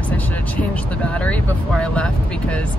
guess I should have changed the battery before I left because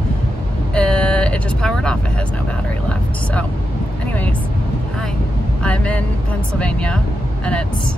uh, it just powered off. It has no battery left. So, anyways, hi. I'm in Pennsylvania and it's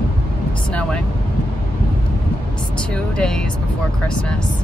snowing. It's two days before Christmas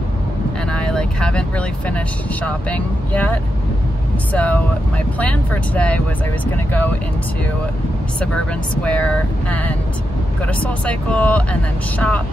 and I like haven't really finished shopping yet. So my plan for today was I was gonna go into Suburban Square and go to Soul Cycle and then shop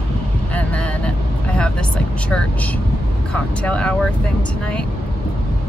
and then I have this like church cocktail hour thing tonight.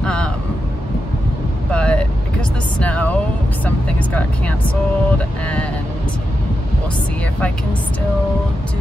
Um, but because the snow, some things got canceled and we'll see if I can still do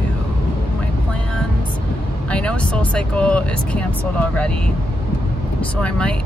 my plans. I know Soul Cycle is canceled already, so I might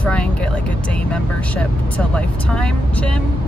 try and get like a day membership to Lifetime Gym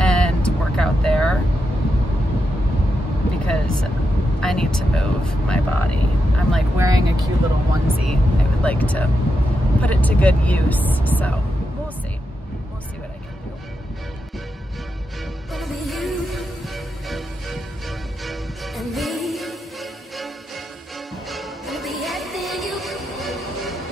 and work out there because I need to move my body. I'm like wearing a cute little onesie. I would like to put it to good use. So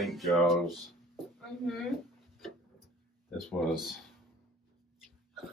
St. Joe's. This was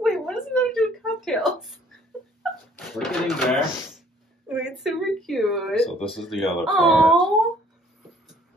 Wait, what does it have to do with cocktails? we're getting there. Wait, it's super cute. So this is the other part. Oh,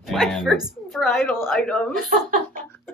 my And, first bridal item.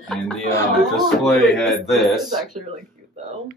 and the uh, display had This this. is actually really cute though.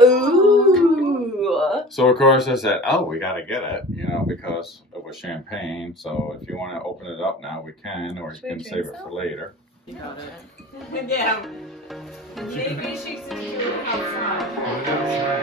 Ooh. So of course I said, "Oh, we got to get it," you know, because it was champagne. So if you want to open it up now, we can, or you Should we can save it some? for later. You got it. yeah. Maybe she should do it outside.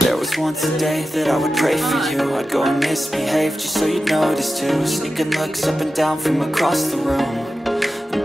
There was once a day that I would pray for you I'd go and misbehave just so you'd notice too Sneaking looks up and down from across the room And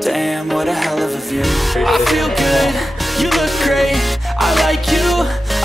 Damn, what a hell of a view I feel good, you look great I like you,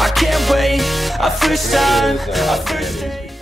I can't wait A first time, a first date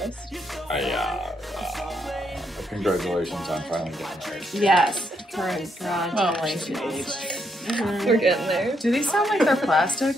I, uh, uh, congratulations on finally getting married. Yes. Current garage. Oh my gosh. We're getting there. Do these sound like they're plastic?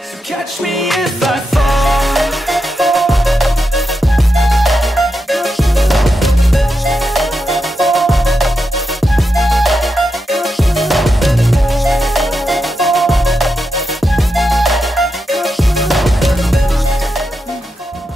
So catch me if I fall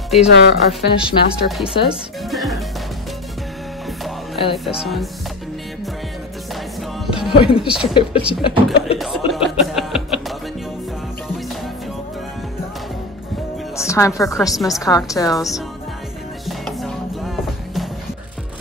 These are our finished masterpieces. I like this one. The boy in the striped pajamas. It's time for Christmas cocktails.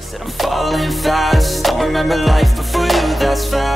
Said I'm falling fast Don't remember life before you, that's facts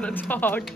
the dog.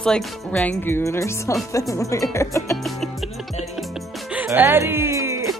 It's like Rangoon or something weird. Eddie. Eddie!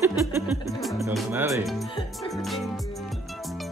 Cousin Eddie.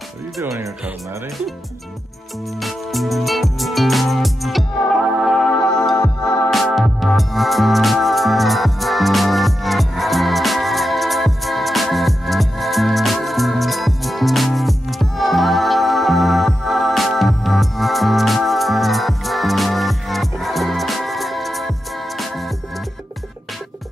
What are you doing here, Cousin Eddie?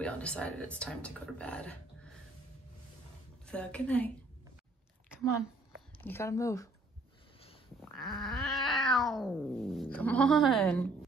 We all decided it's time to go to bed. So, good night. Come on, you gotta move. Come on.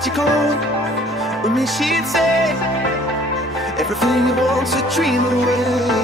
Me, she'd say everything you want to dream away.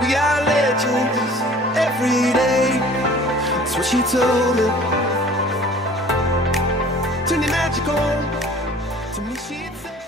We are legends every day. That's what she told. Turn your to me, she'd say.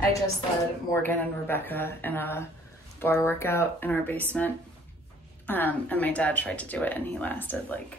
I just led Morgan and Rebecca in a bar workout in our basement. Um, and my dad tried to do it and he lasted like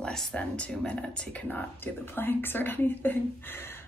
less than two minutes. He could not do the planks or anything.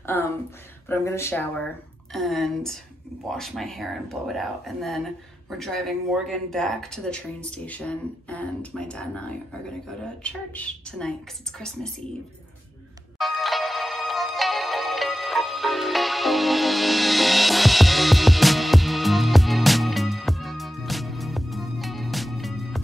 Um, but I'm gonna shower and wash my hair and blow it out. And then we're driving Morgan back to the train station and my dad and I are gonna go to church tonight because it's Christmas Eve.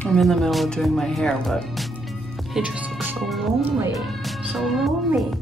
I'm in the middle of doing my hair, but he just so lonely. So lonely.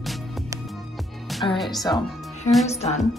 All right, so hair is done.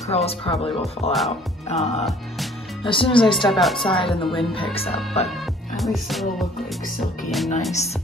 Curls probably will fall out uh, as soon as I step outside and the wind picks up, but at least it'll look like silky and nice.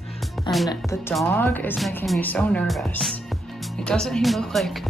And the dog is making me so nervous. Doesn't he look like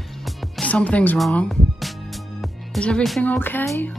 something's wrong? Is everything okay?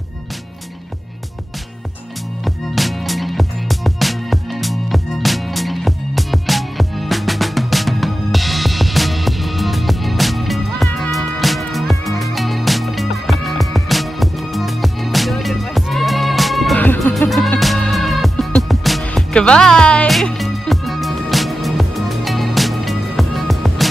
Goodbye.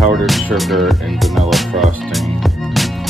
Powdered sugar and vanilla frosting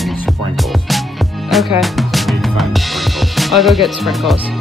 and sprinkles. Okay, You need to find sprinkles. I'll go get sprinkles.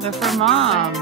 They're for mom.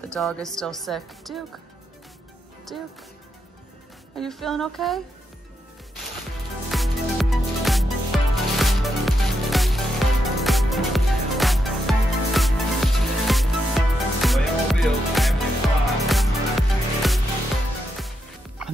The dog is still sick. Duke. Duke. Are you feeling okay?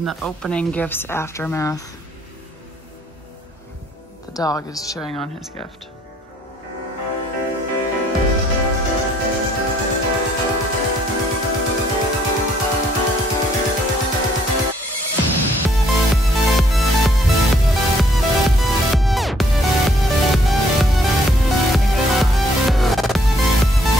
And the opening gift's aftermath. The dog is chewing on his gift.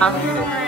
How?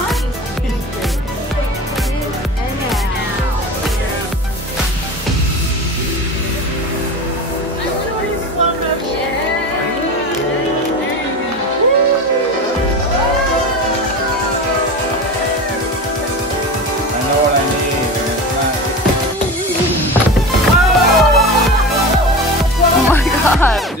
My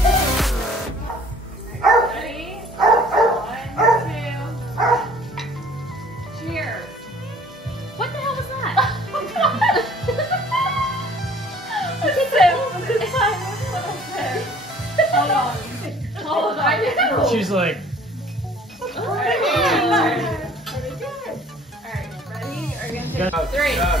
gonna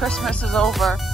Christmas is over.